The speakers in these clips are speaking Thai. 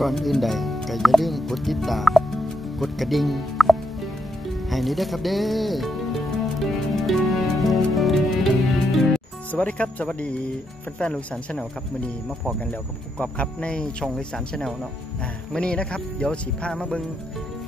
ก่อนอื่นใดก็อย่าลืมกดติดตาม กดกระดิ่งให้นี้ด้วยครับเด้อสวัสดีครับ สวัสดีแฟนๆลูกอีสาน Channel ครับมื่อนี้มาพ้อกันแล้วกับผู้กอบครับในช่องลูกอีสาน Channel เนาะอ่ามื่อนี้นะครับเดี๋ยวสิพามาเบิ่ง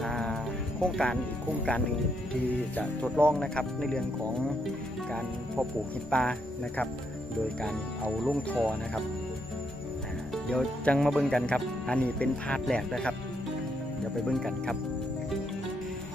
อ่าโครงการอีกโครงการหนึ่งที่จะทดลองนะครับในเรื่องของการเพาะปลูกเห็ดป่านะครับ โดยการเอาวงท่อนะครับ เดี๋ยวจังมาเบิ่งกันครับ อันนี้เป็น part แรกนะครับ เดี๋ยวไปเบิ่งกันครับ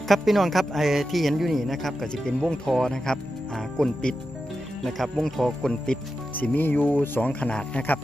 ครับพี่น้องครับไอ้ที่เห็นอยู่นี่นะครับก็จะเป็นวงท่อนะครับอ่าก้นปิดนะครับวงท่อก้นปิดสิมีอยู่สองขนาดนะครับ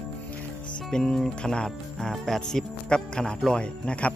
เป็นขนาดอ่า80 กับขนาดร้อยนะครับ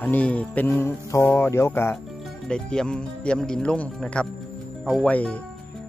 อันนี้เป็นท่อเดี๋ยวก็ได้เตรียมเตรียมดินลงนะครับ เอาไว้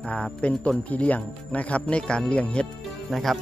อ่าเป็นต้นพี่เลี้ยงนะครับในการเลี้ยงเห็ดนะครับ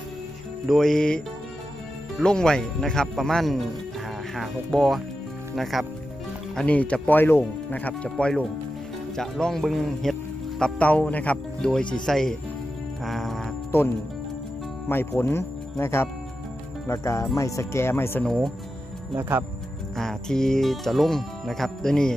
โดย ลงไว้นะครับ ประมาณหาหาหกบอนะครับ อันนี้จะปล่อยลงนะครับ จะปล่อยลง จะล่องบึงเห็ดตับเตานะครับ โดยสีใส่ต้นไม้ผลนะครับ แล้วก็ไม้สแกไม้สโหนนะครับที่จะลงนะครับตัวนี้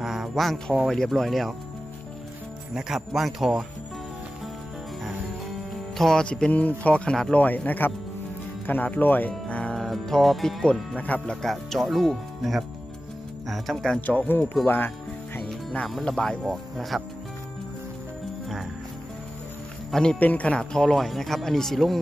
อ่ว่างทอไว้เรียบร้อยแล้วนะครับว่างทออทอสิเป็นทอขนาดลอยนะครับ ขนาดลอยอทอปิดก้นนะครับ แล้วก็เจาะรูนะครับอ่าทำการเจาะหูเพื่อว่าให้น้ำมันระบายออกนะครับอันนี้เป็นขนาดทอลอยนะครับ อันนี้สีลุ่ง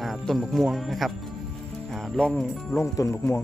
อ่าต้นบกม่วงนะครับอ่าล่องล่องต้นบกม่วง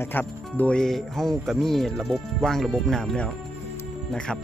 นะครับ โดยห้องก็มีระบบว่างระบบน้ำแล้วนะครับ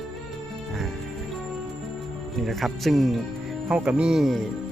นี่นะครับ ซึ่งห้องก็มีอ่า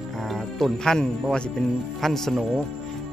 ต้นพันธุ์ไม่ว่าสิเป็นพันธุ์สโน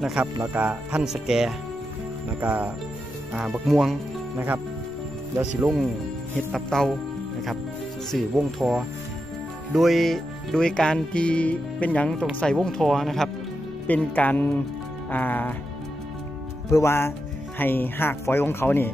นะครับ แล้วก็พันธุ์สแกแล้วก็บักม่วงนะครับเดี๋ยวสิลงเห็ดตับเต้านะครับสื่อวงทอ โดยโดยการที่เป็นหยังต้องใส่วงทอนะครับ เป็นการาเพื่อว่าให้หากฝอยของเขานี่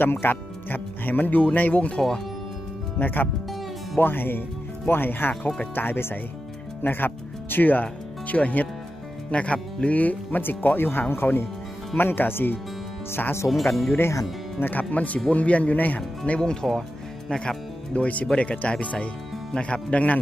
จำกัดครับให้มันอยู่ในวงทอนะครับบ่ให้บ่ให้หากเขากระจายไปใส่ นะครับเชื่อเชื่อเห็ดนะครับหรือมันสิเกาะอยู่หางของเขานี่ มันกะสิสะสมกันอยู่ในหันนะครับมันสิวนเวียนอยู่ในหันในวงทอนะครับโดยสิบได้กระจายไปใส่นะครับดังนั้น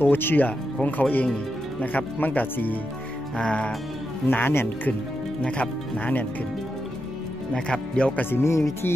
ตัวเชื่อของเขาเองนะครับมันก็สีหนาแน่นขึ้นนะครับหนาแน่นขึ้นนะครับเดี๋ยวกสิมีวิธี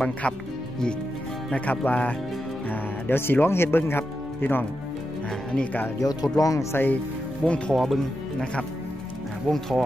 บังคับอีกนะครับว่าเดี๋ยวสีร้องเฮ็ดเบิ้งครับพี่น้อง อันนี้ก็เดี๋ยวทดลองใส่วงทอบิ้งนะครับวงทอ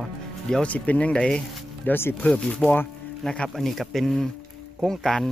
เดี๋ยวสิเป็นยังไงเดี๋ยวสิเพิ่มอีกบอนะครับ อันนี้ก็เป็นโครงการ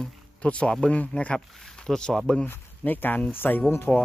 ทดสอบบิ้งนะครับ ทดสอบบิ้งในการใส่วงทอ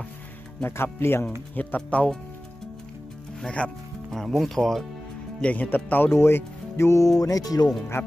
นะครับเลี้ยงเห็ดตับเตานะครับวงทอเลี้ยงเห็ดตับเตาโดยอยู่ในทีโล่งครับ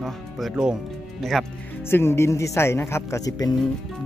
เนาะเปิดโล่งนะครับ ซึ่งดินที่ใส่นะครับก็จะเป็น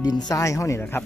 ดินทรายเท่านี้แหละครับ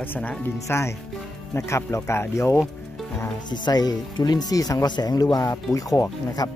ลักษณะดินทรายนะครับแล้วก็เดี๋ยวสิใส่จุลินทรีย์สังเคราะห์แสงหรือว่าปุ๋ยคอกนะครับ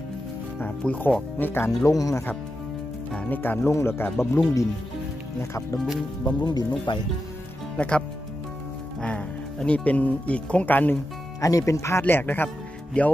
ปุ๋ยคอกในการลงนะครับในการลงหรือการบำรุงดินนะครับบำรุงบำรุงดินลงไปนะครับอ่าอันนี้เป็นอีกโครงการหนึ่งอันนี้เป็น part แรกนะครับ เดี๋ยว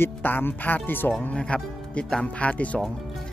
ติดตาม part ที่2นะครับติดตาม part ที่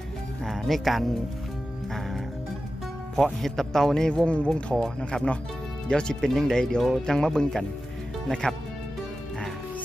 2ในการเพาะเห็ดตับเต่าในวงวงท่อนะครับเนาะ เดี๋ยวสิเป็นยังไงเดี๋ยวจังมาเบิ่งกันนะครับ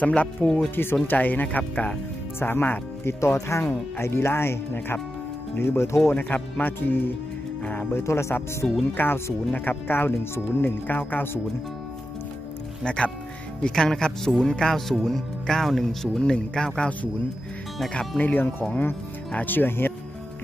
สำหรับผู้ที่สนใจนะครับกับสามารถติดต่อทาง ID Line นะครับหรือเบอร์โทรนะครับมาที่เบอร์โทรศัพท์ 090 นะครับ 910 1990 นะครับ อีกครั้งนะครับ 090 910 1990 นะครับ ในเรื่องของเชื้อเห็ด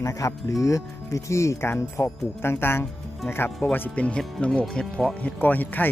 นะครับ หรือวิธีการเพาะปลูกต่างๆ นะครับเพราะว่าสิเป็นเห็ดนงกเห็ดเพาะเห็ดกอเห็ดไข่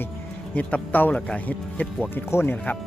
เห็ดตับเต้าแล้วก็เห็ดเห็ดปวกเห็ดโค่นเนี่ยครับ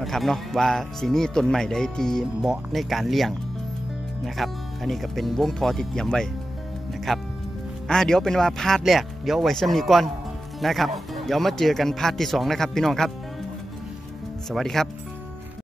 นะครับเนาะว่าสีนี้ต้นใหม่ใดที่เหมาะในการเลี้ยงนะครับอันนี้ก็เป็นวงทอติดเตรียมไว้นะครับอ่าเดี๋ยวเป็นว่าพาดแรกเดี๋ยวไว้ซ้ำนี้ก่อนนะครับ เดี๋ยวมาเจอกันพาดที่2นะครับพี่น้องครับ สวัสดีครับ